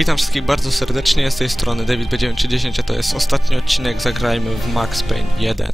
Witam wszystkich bardzo serdecznie, z tej strony David B930, a to jest ostatni odcinek Zagrajmy w Max Payne 1.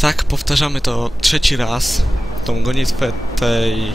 Tak, powtarzamy to trzeci raz, tą gonitwę tej...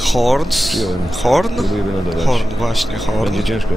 Horns? Horn? Horn, właśnie, Horn. Będzie ciężko.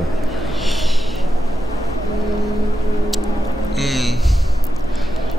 Mm.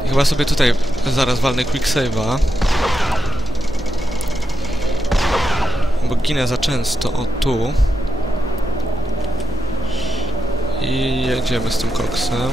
I chyba sobie tutaj zaraz walnę quick save'a. Bo ginę za często, o tu. I jedziemy z tym koksem.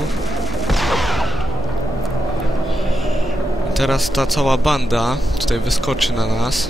Teraz ta cała banda tutaj wyskoczy na nas.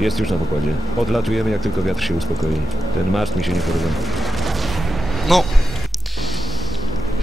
Jest już na pokładzie. Odlatujemy jak tylko wiatr się uspokoi. Ten maszt mi się nie podoba. No.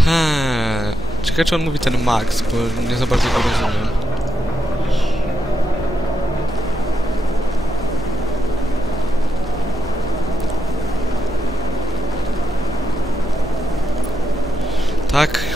Heee. Ciekawe czy on mówi ten Max, bo nie za bardzo go rozumiem.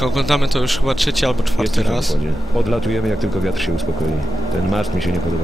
Oglądamy to już chyba trzeci albo czwarty raz. pokładzie. Odlatujemy jak tylko wiatr się uspokoi. Ten maszt mi się nie podoba.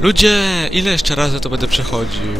Ludzie, ile jeszcze razy to będę przechodził?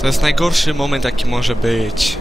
To jest najgorszy moment, jaki może być.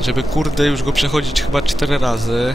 Żeby kurde już go przechodzić chyba cztery razy.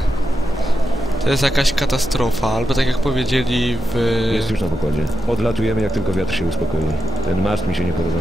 To jest jakaś katastrofa, albo tak jak powiedzieli w... Jest już na pokładzie. Odlatujemy jak tylko wiatr się uspokoi. Ten maszt mi się nie podoba.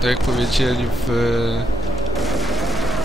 Tak jak powiedzieli w...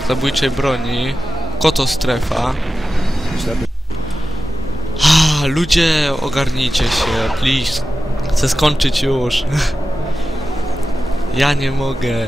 Zabójczej broni. Koto strefa. Startuj- Ah, ludzie, ogarnijcie się, please. Chcę skończyć już. ja nie mogę.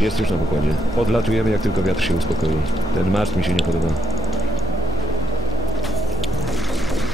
Jest już na pokładzie. Odlatujemy jak tylko wiatr się uspokoi. Ten maszt mi się nie podoba.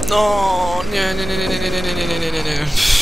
No, nie, nie, nie, nie, nie, nie, nie, nie, nie, nie, nie, nie.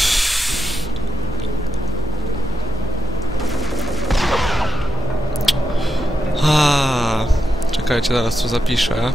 Czekajcie, zaraz to zapiszę.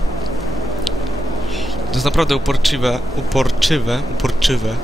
To jest naprawdę uporczywe, uporczywe, uporczywe.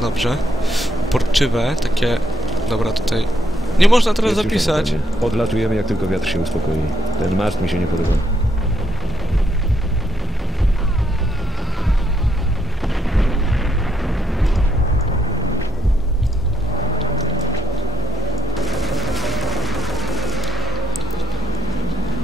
Dobrze. Uporczywe, takie... Dobra, tutaj... Nie można teraz Jest zapisać. Odlatujemy jak tylko wiatr się uspokoi. Ten maszt mi się nie podoba.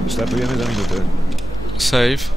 Startujemy za minutę. Save.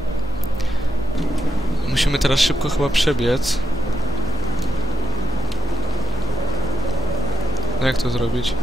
Musimy teraz szybko chyba przebiec. No jak to zrobić?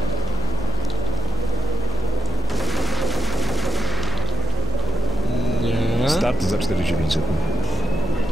Start za 49 sekund.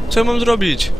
Co ja mam zrobić?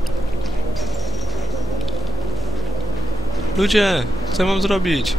Ludzie, co ja mam zrobić?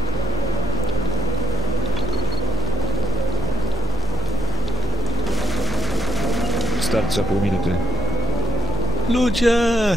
Start za pół minuty. Ludzie!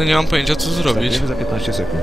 No nie mam pojęcia co zrobić. Za 15 sekund.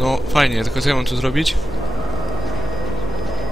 No fajnie, tylko co ja mam tu zrobić?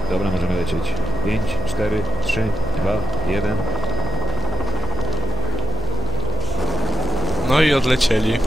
Dobra, możemy lecieć. 5, 4, 3, 2, 1. No i odlecieli.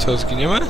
Co, zginiemy?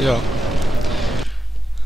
Jo.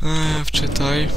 Eee, wczytaj.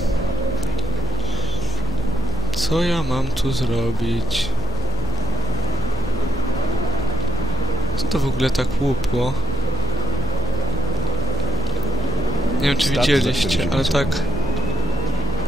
Co ja mam tu zrobić? Co to w ogóle tak łupło? Nie wiem czy widzieliście, 40 ale tak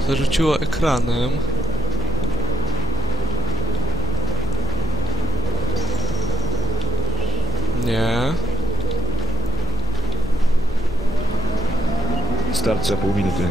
zarzuciło ekranem. Nie. Start za pół minuty.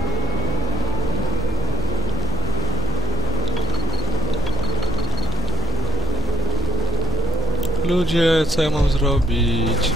Ludzie, co ja mam zrobić?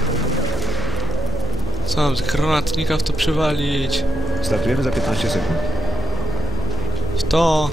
Co mam z granatnika w to przywalić? Startujemy za 15 sekund. W to?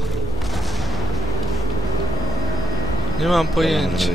Nie mam pojęcia.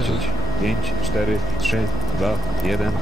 Możemy lecieć. 5, 4, 3, 2, 1.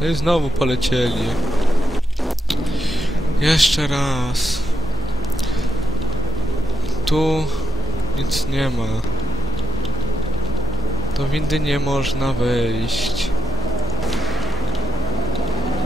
No i znowu polecieli. Jeszcze raz. Tu nic nie ma. Do windy nie można wejść.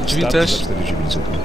Drzwi Start też. za 49 sekund.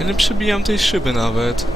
Ja nie przebijam tej szyby nawet.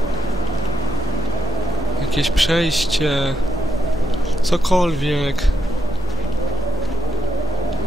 Jakieś przejście. Cokolwiek.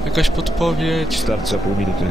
Jakaś podpowiedź. Start za pół minuty.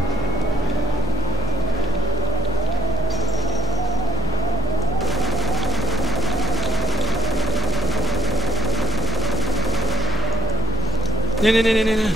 Nie, nie, nie, nie, nie, nie.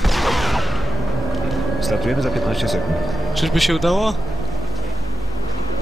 Startujemy za 15 sekund. Czyżby się udało?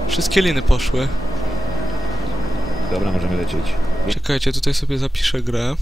Wszystkie liny poszły. Dobra, możemy lecieć. Czekajcie, tutaj sobie zapiszę grę.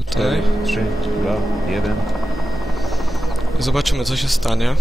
4, Tutaj. 3, 2, 1. I zobaczymy, co się stanie.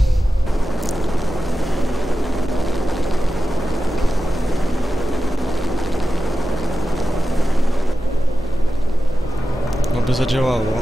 No by zadziałało.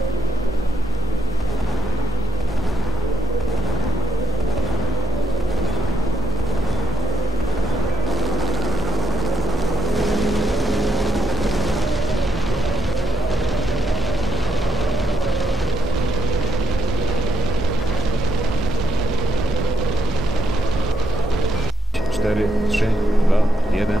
Cztery, trzy, dwa, jeden.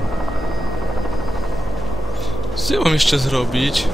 Co ja mam jeszcze zrobić?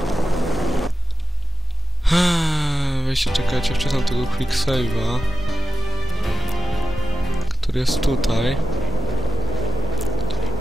Weźcie, czekajcie, wczytam tego quick save'a. Który jest tutaj.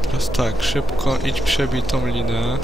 Teraz tak, szybko idź przebij tą linę.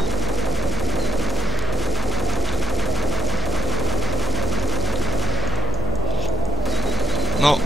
No,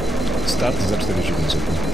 Start za 49 sekund.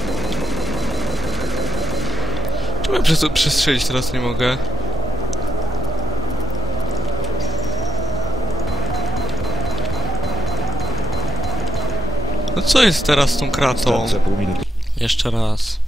Czemu przez przestrzelić teraz nie mogę? No co jest teraz z tą kratą? Jeszcze raz.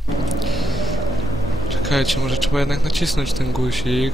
Czekajcie, może trzeba jednak nacisnąć ten guzik.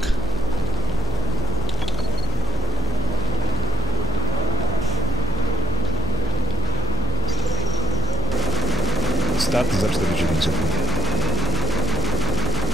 Start za 49 sekund.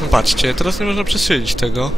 No patrzcie, teraz nie można przestrzelić tego.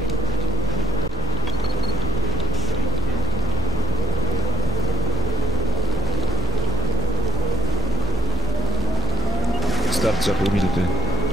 Start za pół minuty.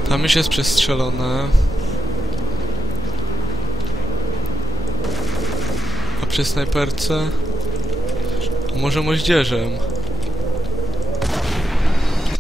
Tam już jest przestrzelone. A przy snajperce? A może moździerzem?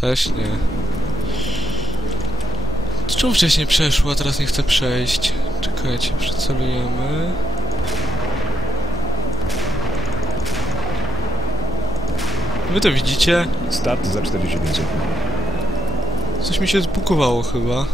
Też nie. Czemu wcześniej przeszło, a teraz nie chce przejść? Czekajcie, przycelujemy. Wy to widzicie? Start za 49 sekund. Coś mi się zbukowało chyba.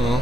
O,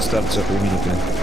Start za pół minuty.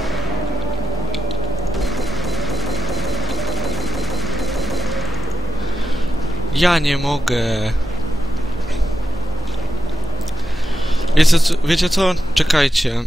Ja nie mogę. Wiecie co? Wiecie co? Czekajcie.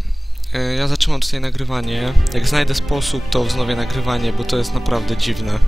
E, Ja zatrzymam tutaj nagrywanie. Jak znajdę sposób, to wznowię nagrywanie, bo to jest naprawdę dziwne.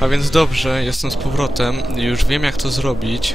A więc dobrze, jestem z powrotem. Już wiem jak to zrobić.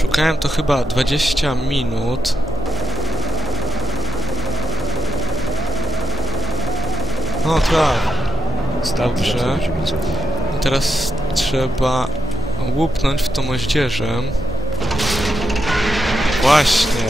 Szukałem to chyba 20 minut. No tak. Dobrze. za 49 sekund. I teraz trzeba łupnąć w to moździerzem. Właśnie.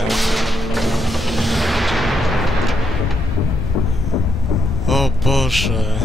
O Boże.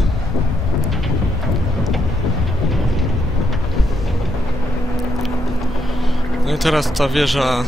No i teraz ta wieża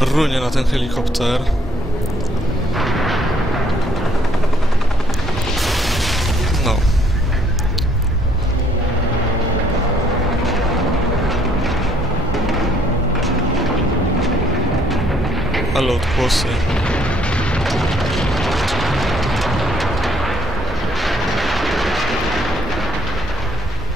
runie na ten helikopter.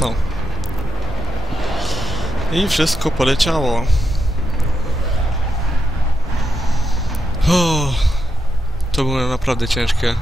No. I wszystko poleciało. To było naprawdę ciężkie.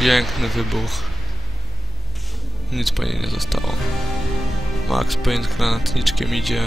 Piękny wybuch. Nic po niej nie zostało. Max Payne granatniczkiem idzie.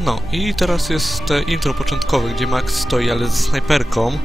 No i teraz jest te intro początkowe, gdzie Max stoi, ale ze snajperką.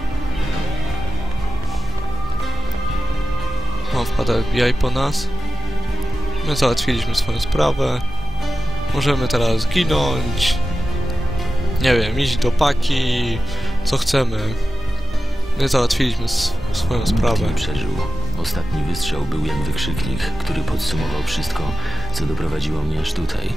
O, wpada FBI po nas. My załatwiliśmy swoją sprawę. Możemy teraz ginąć. Nie wiem, iść do paki, co chcemy. My załatwiliśmy swoją sprawę. Nikt nie przeżył. Ostatni wystrzał był jak wykrzyknik, który podsumował wszystko, co doprowadziło mnie aż tutaj.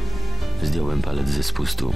Zdjąłem palec ze spustu.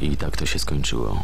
I tak to się skończyło.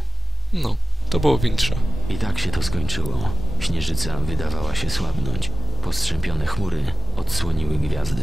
No, to było wintrze. I tak się to skończyło. Śnieżyca wydawała się słabnąć. Postrzępione chmury odsłoniły gwiazdy.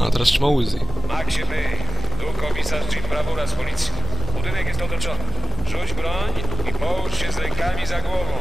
A teraz trzyma Uzi. Maxie Bay, tu komisarz Jim Bravura z policji. Budynek jest otoczony. Rzuć broń i połóż się z rękami za głową.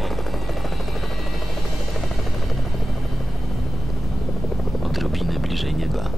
Odrobinę bliżej nieba.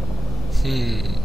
Hmm.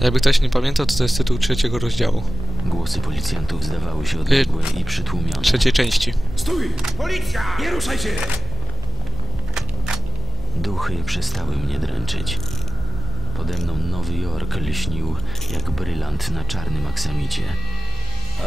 Jakby ktoś nie pamiętał, to to jest tytuł trzeciego rozdziału. Głosy policjantów zdawały się odległe i przytłumione. Trzeciej części. Stój! Policja! Nie ruszaj się! Duchy przestały mnie dręczyć. Pode mną Nowy Jork lśnił jak brylant na czarnym aksamicie.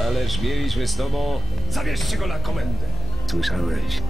Ależ mieliśmy z tobą... Zabierzcie go na komendę. Słyszałeś?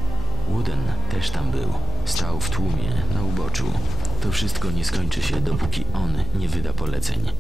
Wooden też tam był. Stał w tłumie, na uboczu. To wszystko nie skończy się, dopóki on nie wyda poleceń.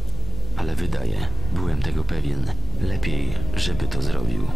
Ale wydaje, byłem tego pewien. Lepiej, żeby to zrobił.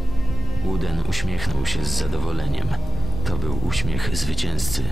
Wooden uśmiechnął się z zadowoleniem. To był uśmiech zwycięzcy.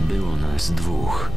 Było nas dwóch.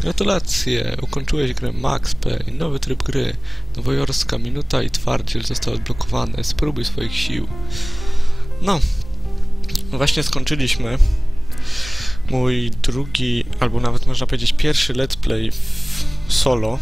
Gratulacje! Ukończyłeś grę Max Payne. Nowy tryb gry. Nowojorska minuta i twardziel zostały odblokowane. Spróbuj swoich sił. No. Właśnie skończyliśmy mój drugi, albo nawet można powiedzieć pierwszy let's play solo.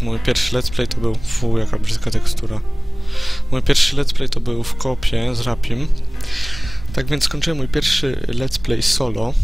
Mój pierwszy let's play to był... Fu, jaka brzydka tekstura. Mój pierwszy let's play to był w kopie z Rapim. Tak więc skończyłem mój pierwszy let's play solo.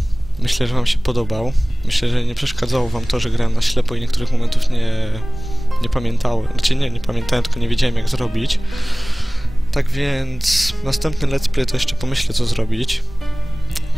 Myślę, że wam się podobał. Myślę, że nie przeszkadzało wam to, że grałem na ślepo i niektórych momentów nie, nie pamiętałem. Znaczy nie, nie pamiętałem, tylko nie wiedziałem jak zrobić. Tak więc następny let's play to jeszcze pomyślę co zrobić.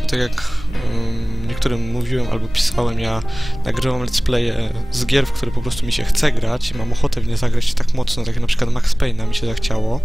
Tak jak ym, niektórym mówiłem albo pisałem, ja nagrywam let's playe z gier, w które po prostu mi się chce grać i mam ochotę w nie zagrać tak mocno, tak jak na przykład Max Payne'a mi się zachciało.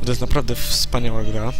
Bo to jest naprawdę wspaniała gra.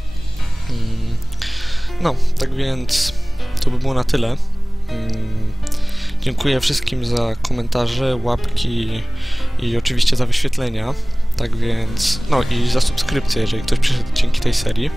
Ym, no, tak więc to by było na tyle. Mm, Dziękuję wszystkim za komentarze, łapki i oczywiście za wyświetlenia. Tak więc, no i za subskrypcję, jeżeli ktoś przyszedł dzięki tej serii.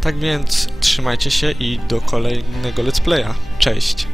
Tak więc trzymajcie się i do kolejnego let's playa. Cześć!